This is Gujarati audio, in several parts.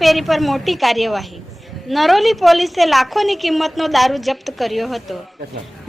પેરી પર મોટી કાર્યવાહી. નરોલી પોલીસે લાખોની કિંમતનો દારૂ જપ્ત કર્યો હતો.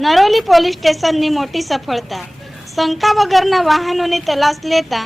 નરોલી પોલીસ સ્ટેશનની મોટી સફળતા. શંકા વગરના વાહનોની તલાશ લેતા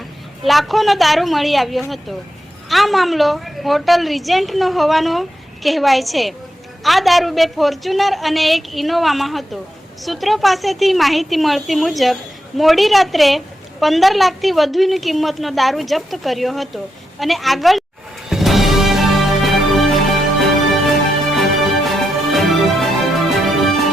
લાખોનો દારૂ મળી આવ્યો હતો. આ મામલો હોટલ રિજેન્ટનો હોવાનો કહેવાય છે. આ દારૂ બે ફોર્ચ્યુનર અને એક ઇનોવામાં હતો. સૂત્રો પાસેથી માહિતી મળતી મુજબ મોડી રાત્રે પંદર લાખથી વધુની કિંમતનો દારૂ જપ્ત કર્યો હતો અને આગળ